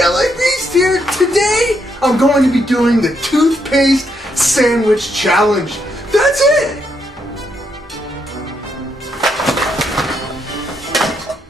Hey, LA Beast here! Today, I'm going to be doing the toothpaste sandwich challenge. That's it!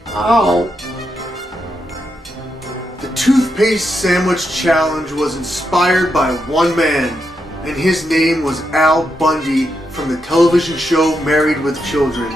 Ow. The toothpaste sandwich challenge was inspired by one man, and his name was Al Bundy from the television show Married with Children,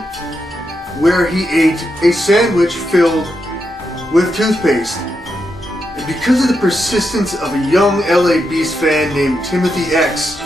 where he ate a sandwich filled with toothpaste. And because of the persistence of a young LA Beast fan named Timothy X,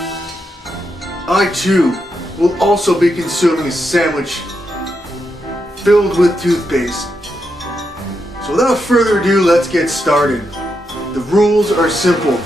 I too will also be consuming a sandwich filled with toothpaste. So without further ado, let's get started. The rules are simple.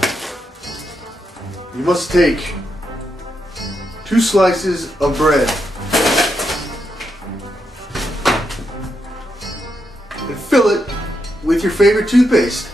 You must take two slices of bread and fill it with your favorite toothpaste.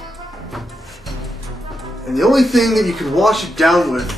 And the only thing that you can wash it down with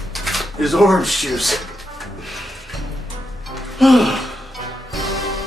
is orange juice.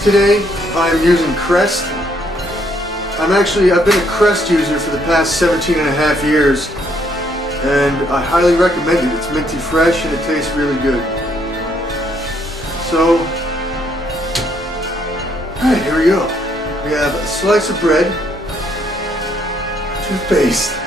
Today I am using Crest. I'm actually, I've been a Crest user for the past 17 and a half years and I highly recommend it. It's minty fresh and it tastes really good. So, alright, here we go. We have a slice of bread, toothpaste,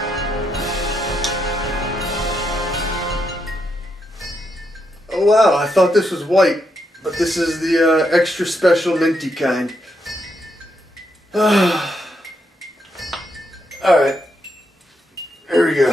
wow, I thought this was white, but this is the uh, extra special minty kind. Alright, here we go.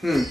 Hmm.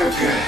Okay.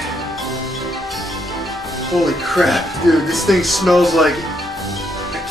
Holy crap, dude, this thing smells like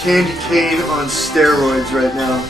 candy cane on steroids right now.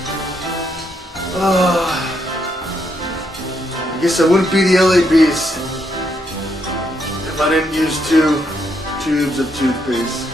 Uh, I guess I wouldn't be the LA Beast if I didn't use two tubes of toothpaste.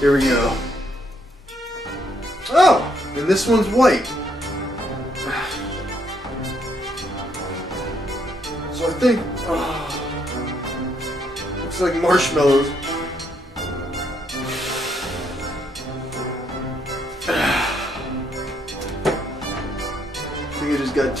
Here we go. Oh, and this one's white. So I think, oh, looks like marshmallows.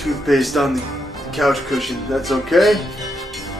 Toothpaste on the couch cushion. That's okay.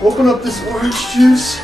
Open up this orange juice.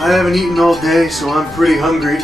I haven't eaten all day, so I'm pretty hungry.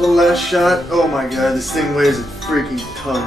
One last shot. Oh my god, this thing weighs a freaking ton.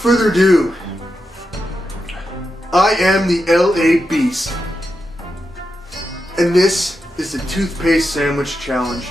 Further ado, I am the LA Beast. And this is the Toothpaste Sandwich Challenge.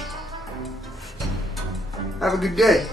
Have a good day.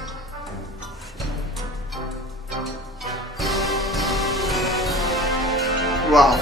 Wow.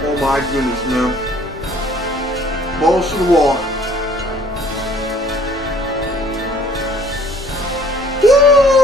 Oh my goodness, man. Balls to the wall. Woo!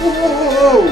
Whoa!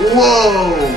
Whoa!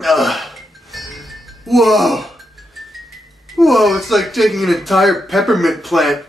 Ugh. Whoa! Whoa, it's like taking an entire peppermint plant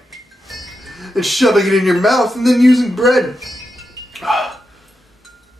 and shoving it in your mouth and then using bread.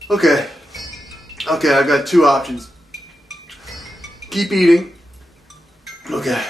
Okay. Okay, I've got two options. Keep eating. Okay.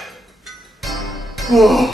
Whoa.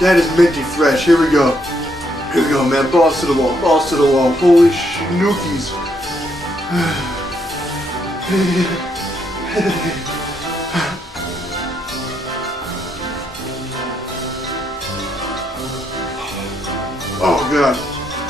That is minty fresh. Here we go. Here we go, man. Boss to the wall. Balls to the wall. Holy schnookies. Oh god.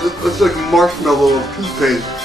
It looks like marshmallow of toothpaste.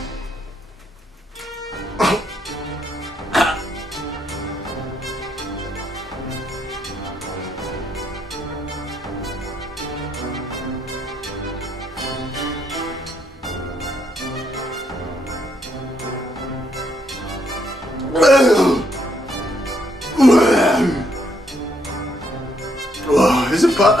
Po-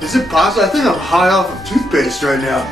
Is it possible? I think I'm high off of toothpaste right now.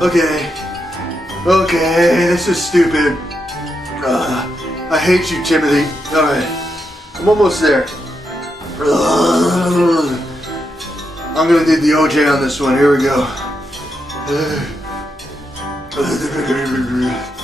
Okay. Okay, this is stupid. Uh, I hate you, Timothy. Alright. I'm almost there. I'm gonna need the OJ on this one. Here we go. I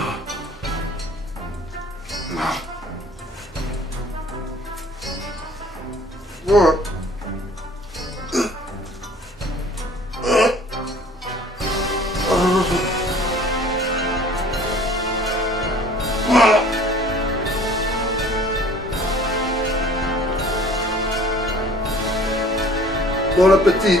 Bon appétit.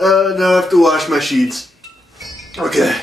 Uh, now I have to wash my sheets. Okay.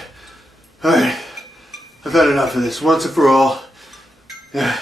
Alright. I've had enough of this once and for all. Yeah.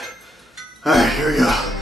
Alright, here we go.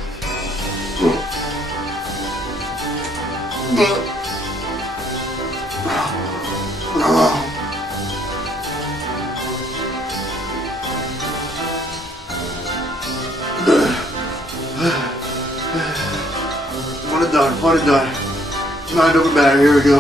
Mind over matter, here we go.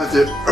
That's it.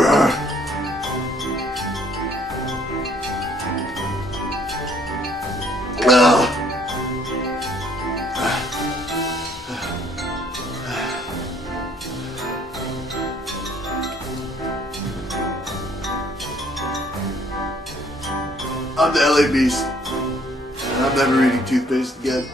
I'm the LA Beast. I'm never eating toothpaste again.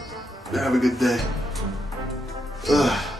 Have a good day. Ugh.